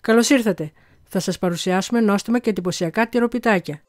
Καλώς ήρθατε! Θα σας παρουσιάσουμε νόστιμα και εντυπωσιακά τυροπιτάκια.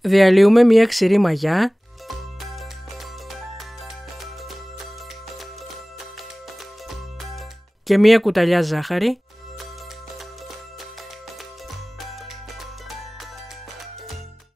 Διαλύουμε μία ξηρή μαγιά και μία κουταλιά ζάχαρη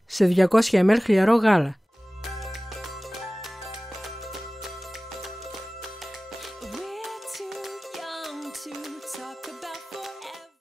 σε 200 ml χλιαρό γάλα.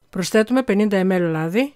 Προσθέτουμε 50 ml λάδι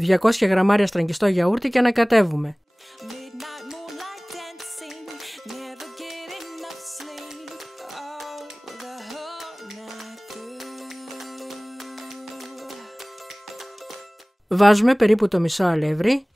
...200 γραμμάρια στραγγιστό γιαούρτι και ανακατεύουμε. Βάζουμε περίπου το μισό αλεύρι,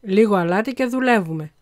λίγο αλάτι και δουλεύουμε.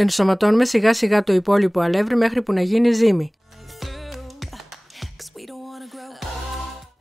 Ενσωματώνουμε σιγά σιγά το υπόλοιπο αλεύρι μέχρι που να γίνει ζύμη.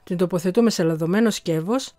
Την τοποθετούμε σε λαδωμένο σκεύος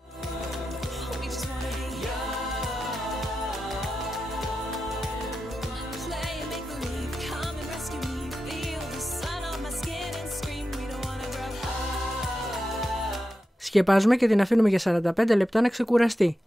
Σκεπάζουμε και την αφήνουμε για 45 λεπτά να ξεκουραστεί.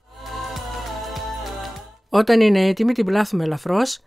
Όταν είναι έτοιμη την πλάθουμε ελαφρώς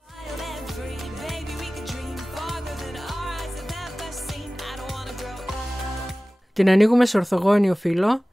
Την ανοίγουμε σε ορθογώνιο φύλλο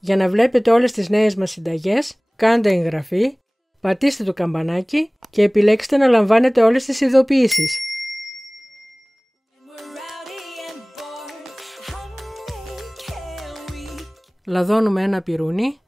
Για να βλέπετε όλες τις νέες μας συνταγές, κάντε εγγραφή, πατήστε το καμπανάκι και επιλέξτε να λαμβάνετε όλες τις ειδοποιήσεις. Λαδώνουμε ένα πυρούνι.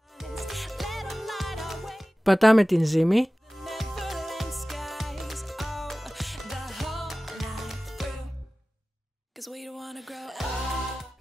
Πατάμε την ζύμη.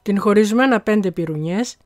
Την χωρίζουμε ένα πέντε πυρουνιές.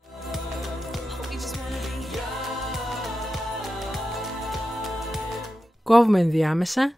Κόβουμε ενδιάμεσα.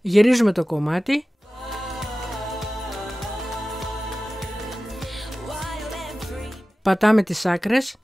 Γυρίζουμε το κομμάτι. Πατάμε τις άκρες.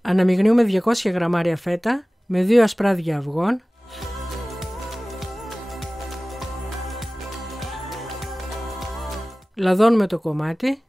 Αναμειγνύουμε 200 γραμμάρια φέτα με δύο ασπράδια αυγών. Λαδώνουμε το κομμάτι.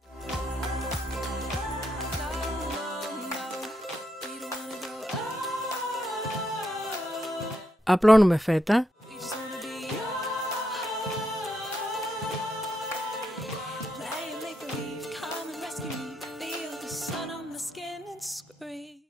Απλώνουμε φέτα.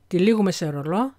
Τυλίγουμε σε ρολό.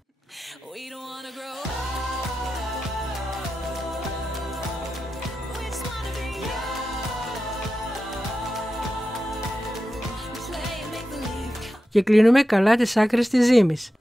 Και κλείνουμε καλά τις άκρες της ζύμης.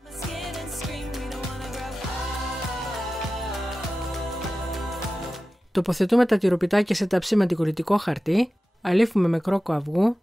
Τοποθετούμε τα τυροπιτάκια σε ταψί με αντικολλητικό χαρτί, αλήφουμε με κρόκο αυγού,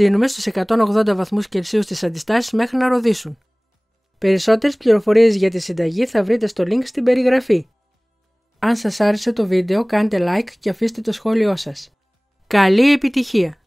ψήνουμε στους 180 βαθμούς Κελσίου στις αντιστάσεις μέχρι να ροδίσουν. Περισσότερες πληροφορίες για τη συνταγή θα βρείτε στο link στην περιγραφή. Αν σας άρεσε το βίντεο κάντε like και αφήστε το σχόλιο σας. Καλή επιτυχία!